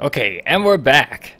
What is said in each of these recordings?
Okay, and we're back.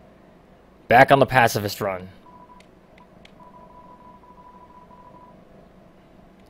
Back on the pacifist run.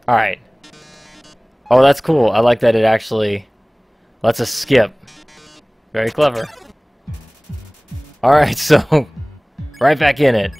Alright. Oh, that's cool. I like that it actually lets us skip. Very clever. Alright, so... Right back in it.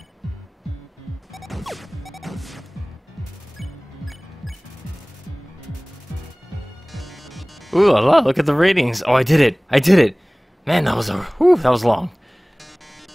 Ooh look at the ratings. Oh, I did it. I did it. Man, that was a whew, that was long.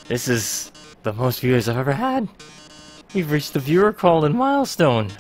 This is the most viewers I've ever had. We've reached the viewer call and milestone.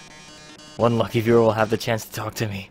One lucky viewer will have the chance to talk to me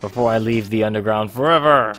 before I leave the underground forever.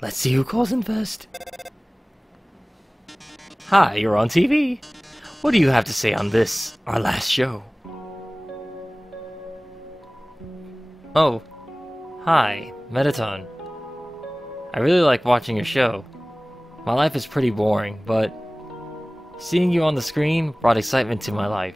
Let's see who calls in first. Hi, you're on TV. What do you have to say on this, our last show? Oh, hi, Mettaton. I really like watching your show. My life is pretty boring, but seeing you on the screen brought excitement to my life.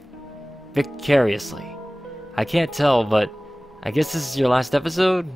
Vicariously. I can't tell, but I guess this is your last episode?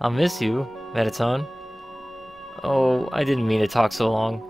I'll miss you, Mettaton. Oh, I didn't mean to talk so long.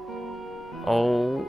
Oh.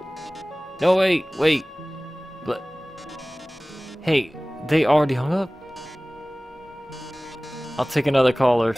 No, wait, wait. But. Hey, they already hung up? I'll take another caller.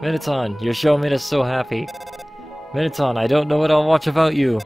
Mettaton, your show made us so happy. Mettaton, I don't know what I'll watch about you.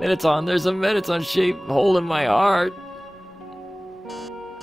Mettaton, there's a Mettaton shaped hole in my heart.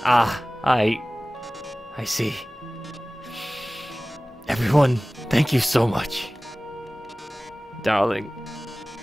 Ah, I... I see. Everyone, thank you so much. Darling,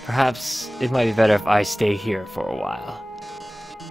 perhaps it might be better if I stay here for a while.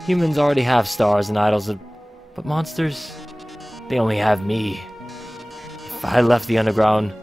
Humans already have stars and idols, but monsters, they only have me. If I left the underground,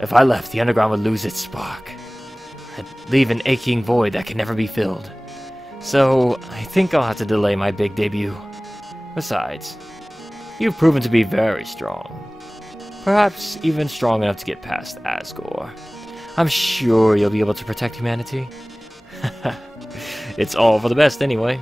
if I left, the underground would lose its spark. I'd leave an aching void that can never be filled. So, I think I'll have to delay my big debut. Besides, you've proven to be very strong. Perhaps even strong enough to get past Asgore. I'm sure you'll be able to protect humanity. it's all for the best anyway.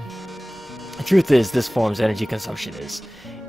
The truth is, this form's energy consumption is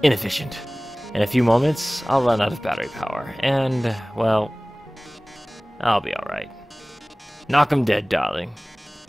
inefficient. In a few moments, I'll run out of battery power, and, well, I'll be alright. Knock 'em dead, darling.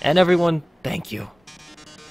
And everyone, thank you.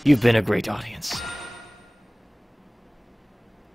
You've been a great audience.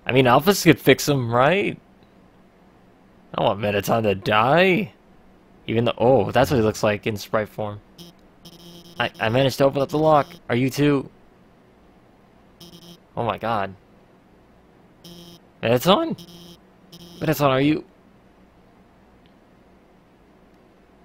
I mean, Alphys could fix him, right? I want Mettaton to die. Even though, oh, that's what he looks like in sprite form. I, I managed to open up the lock. Are you too? Oh my god. Mettaton? Mettaton, are you...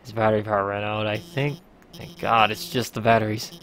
His battery power ran out, I think. Thank god, it's just the batteries.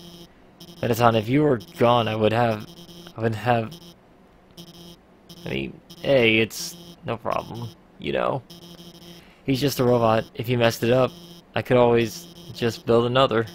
Mettaton, if you were gone, I would have... I wouldn't have... I mean, hey, it's no problem, you know. He's just a robot. If he messed it up, I could always just build another.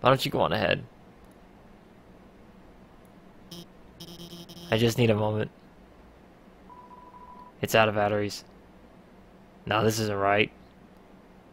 Why don't you go on ahead? I just need a moment. It's out of batteries. No, this isn't right.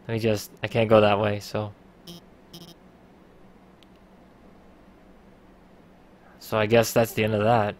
Let me just... I can't go that way, so... So I guess that's the end of that.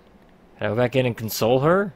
Can I go back in and console her?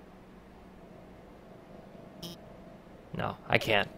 No, I can't.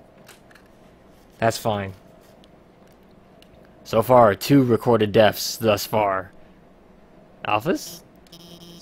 That's fine. So far, two recorded deaths thus far. Alphys?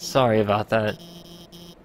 Sorry about that.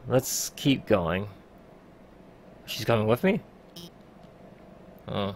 Let's keep going. She's coming with me? Oh.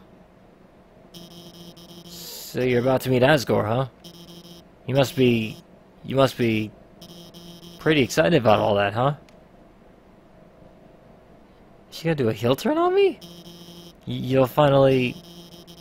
So you're about to meet Asgore, huh? You must be... You must be... Pretty excited about all that, huh? Is she gonna do a heel turn on me? You'll finally...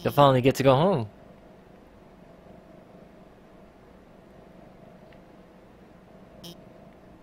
You'll finally get to go home.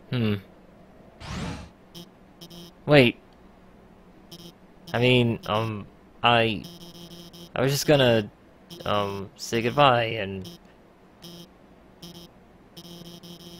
Hmm. Wait. I mean, um, I... I was just gonna, um, say goodbye and...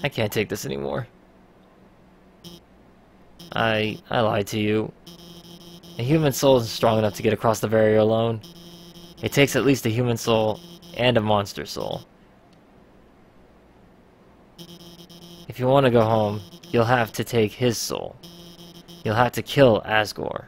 I can't take this anymore. I... I lied to you. A human soul isn't strong enough to get across the barrier alone. It takes at least a human soul and a monster soul. If you want to go home, you'll have to take his soul. You'll have to kill Asgore.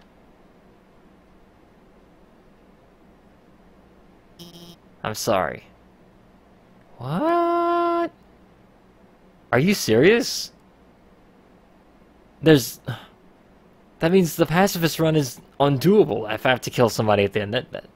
I'm sorry. What? Are you serious? There's... That means the pacifist run is undoable if I have to kill somebody at the end. That, that,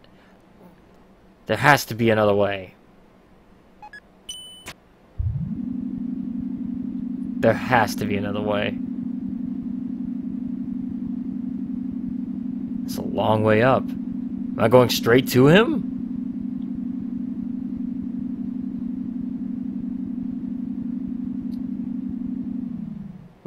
there has to be another way. There has to be another way. It's a long way up. Am I going straight to him?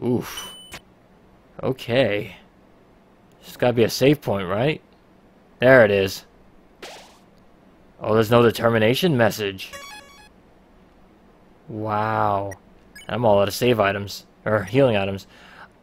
Oof. Okay. There's gotta be a save point, right? There it is. Oh, there's no determination message. Wow. I'm all out of save items. Or healing items.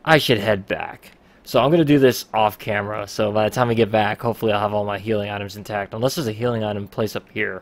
I should head back. So I'm going to do this off camera. So by the time I get back, hopefully I'll have all my healing items intact. Unless there's a healing item place up here.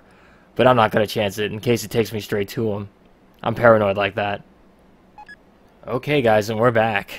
But I'm not going to chance it in case it takes me straight to them. I'm paranoid like that. Okay guys, and we're back.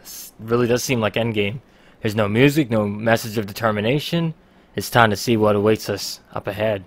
This really does seem like endgame. There's no music, no message of determination. It's time to see what awaits us up ahead.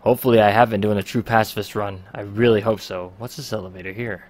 Hopefully I have been doing a true pacifist run. I really hope so. What's this elevator here?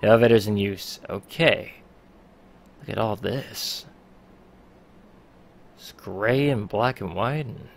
The elevator's in use. Okay. Look at all this. It's gray and black and white. And...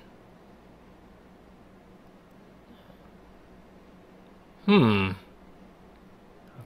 Hmm.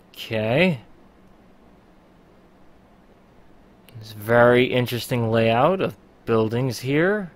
Okay. This very interesting layout of buildings here.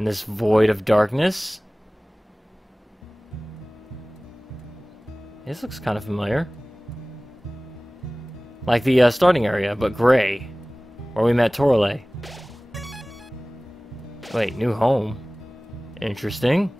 In this void of darkness. This looks kind of familiar. Like the uh, starting area, but gray. Where we met Toriel. Wait, new home. Interesting.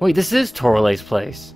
Wait, this is Toriel's place.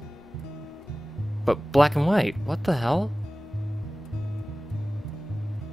But black and white. What the hell?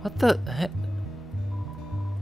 What the heck?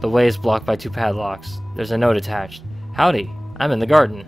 The way is blocked by two padlocks. There's a note attached. Howdy, I'm in the garden.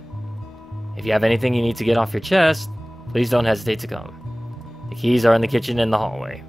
If you have anything you need to get off your chest, please don't hesitate to come. The keys are in the kitchen and the hallway.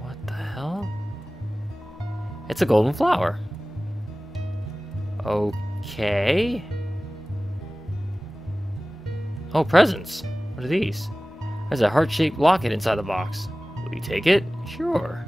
What the hell? It's a golden flower. Okay. Oh, presents. What are these? There's a heart-shaped locket inside the box. Will you take it? Sure.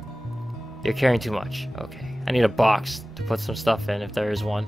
You're carrying too much. Okay. I need a box to put some stuff in if there is one.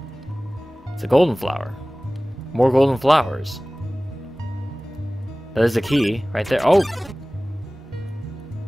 It's a golden flower. More golden flowers. There's a key right there. Oh!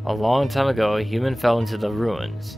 A long time ago, a human fell into the ruins.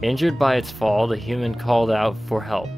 Injured by its fall, the human called out for help.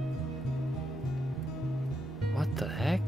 What the heck?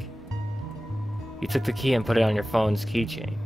You took the key and put it on your phone's keychain.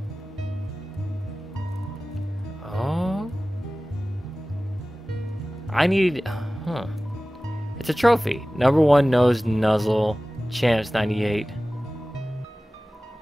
I need... Huh. It's a trophy. Number one nose nuzzle. Champs 98.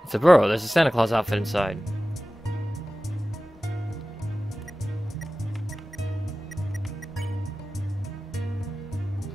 It's a burrow. There's a Santa Claus outfit inside.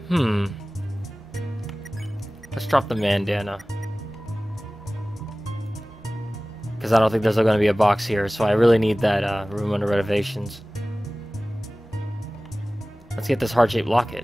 Hmm. Let's drop the bandana. Because I don't think there's going to be a box here, so I really need that uh, room under renovations. Let's get this heart-shaped locket.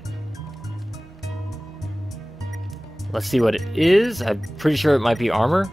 Let's see what it is. I'm pretty sure it might be armor.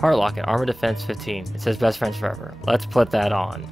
Heart locket, armor defense 15. It says best friends forever. Let's put that on.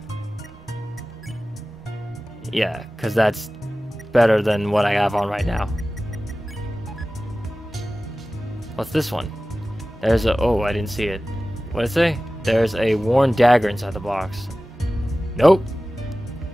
Yeah, because that's better than what I have on right now. What's this one? There's a... Oh, I didn't see it. What did it say? There's a worn dagger inside the box. Nope.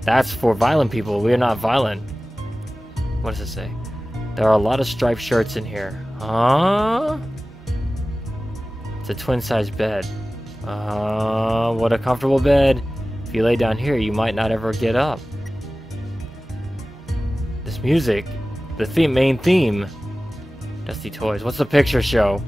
That's for violent people. We are not violent. What does it say? There are a lot of striped shirts in here. Huh? It's a twin-size bed. Uh, what a comfortable bed. If you lay down here, you might not ever get up. This music, the theme, main theme. Dusty toys. What's the picture show?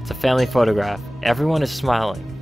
It's a family photograph. Everyone is smiling.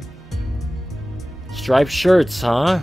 Striped shirts, huh?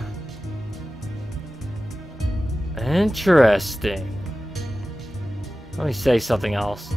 Interesting. Let me say something else.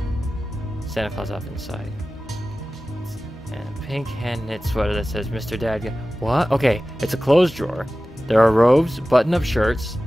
Santa Claus up inside. And a pink hand knit sweater that says Mr. Dad. Guy. What? Okay, it's a clothes drawer. There are robes, button-up shirts,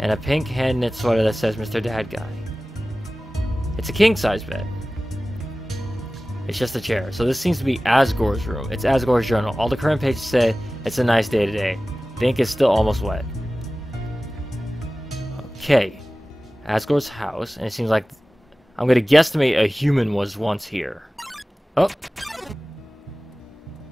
and a pink hand knit sweater that says Mr. Dad Guy. It's a king-size bed. It's just a chair. So this seems to be Asgore's room. It's Asgore's journal. All the current pages say it's a nice day today. The ink is still almost wet. Okay. Asgore's house, and it seems like I'm gonna guesstimate a human was once here. Oh.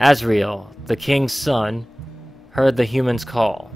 Asriel, the king's son, heard the human's call.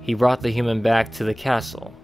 He brought the human back to the castle.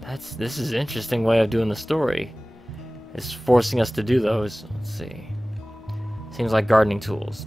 That's this is an interesting way of doing the story. It's forcing us to do those. Let's see. Seems like gardening tools.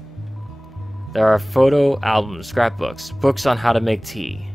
There are photo albums, scrapbooks, books on how to make tea.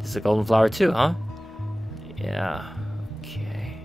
This is a golden flower too, huh? Yeah. Okay.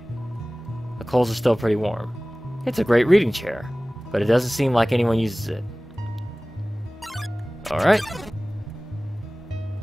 The coals are still pretty warm. It's a great reading chair, but it doesn't seem like anyone uses it. Alright.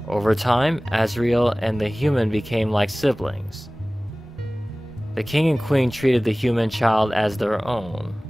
Over time, Asriel and the human became like siblings. The king and queen treated the human child as their own.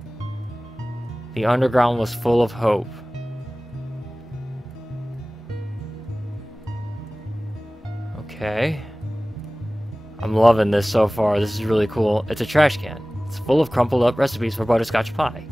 The underground was full of hope. Okay. I'm loving this so far. This is really cool. It's a trash can. It's full of crumpled up recipes for butterscotch pie.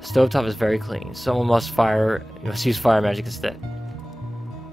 The stovetop is very clean. Someone must fire must use fire magic instead.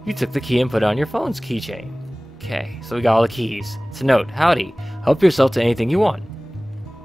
You took the key and put it on your phone's keychain. Okay, so we got all the keys. It's a note. Howdy. Help yourself to anything you want.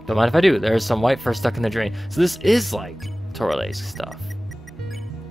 Don't mind if I do. There's some white fur stuck in the drain. So this is like Toriel's stuff.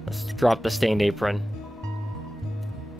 Let's drop the stained apron.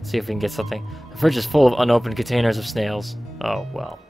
See if we can get something. The fridge is full of unopened containers of snails. Oh, well.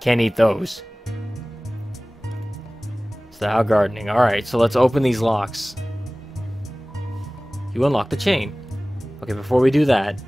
Can't eat those. Style gardening. Alright, so let's open these locks. You unlock the chain. Okay, before we do that,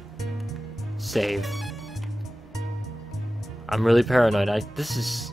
save. I'm really paranoid. I this is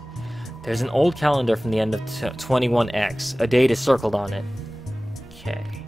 there's an old calendar from the end of 21X. A date is circled on it. Okay.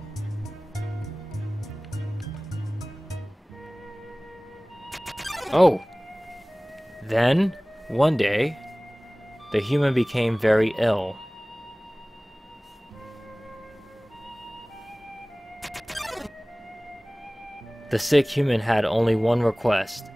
Oh. Then, one day, the human became very ill. The sick human had only one request,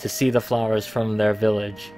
to see the flowers from their village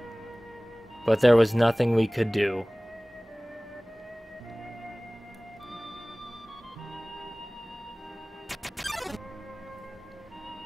but there was nothing we could do.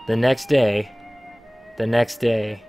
The next day, the next day,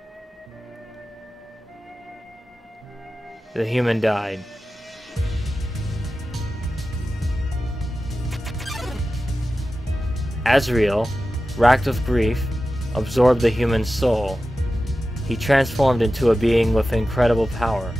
the human died. Asriel, racked with grief, absorbed the human soul he transformed into a being with incredible power.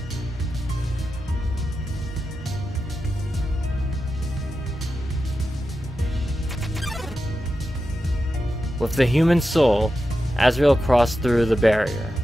With the human soul, Asriel crossed through the barrier.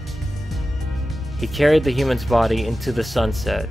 He carried the human's body into the sunset,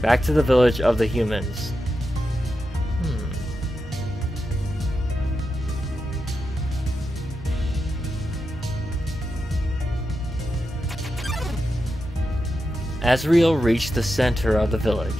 back to the village of the humans. Asriel reached the center of the village.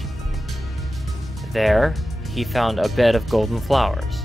There, he found a bed of golden flowers.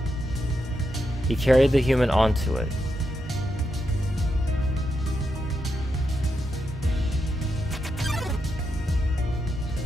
He carried the human onto it.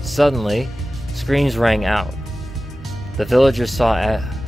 Suddenly, screams rang out. The villagers saw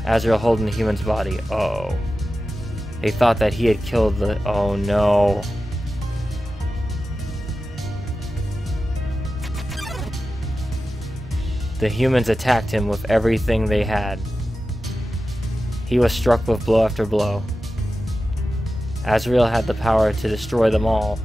Asriel holding the human's body. Oh. They thought that he had killed the- oh no. The humans attacked him with everything they had. He was struck with blow after blow. Asriel had the power to destroy them all.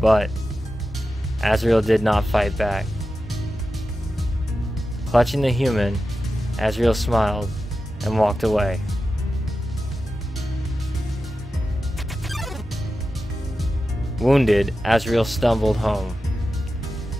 But Asriel did not fight back. Clutching the human, Asriel smiled and walked away. Wounded, Asriel stumbled home.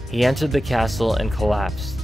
He entered the castle and collapsed.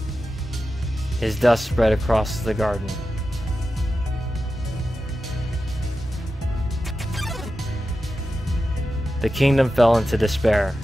His dust spread across the garden. The kingdom fell into despair.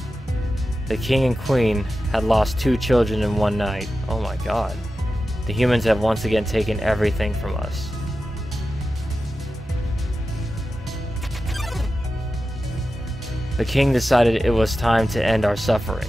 The king and queen had lost two children in one night. Oh my god. The humans have once again taken everything from us. The king decided it was time to end our suffering.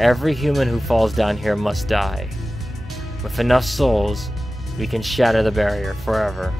Every human who falls down here must die. With enough souls, we can shatter the barrier forever.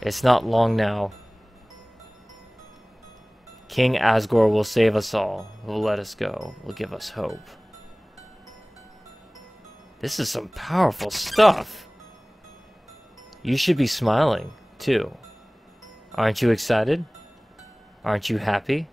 It's not long now. King Asgore will save us all, will let us go, will give us hope. This is some powerful stuff. You should be smiling, too. Aren't you excited? Aren't you happy?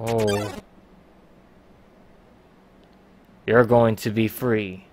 Oh. You're going to be free.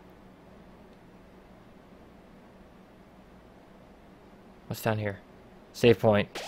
What's down here? Save point.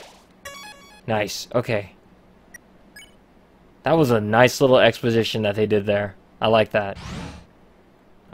Nice. Okay. That was a nice little exposition that they did there. I like that.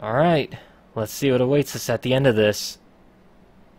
Alright. Let's see what awaits us at the end of this.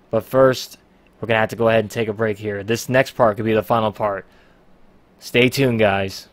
But first, we're going to have to go ahead and take a break here. This next part could be the final part. Stay tuned, guys.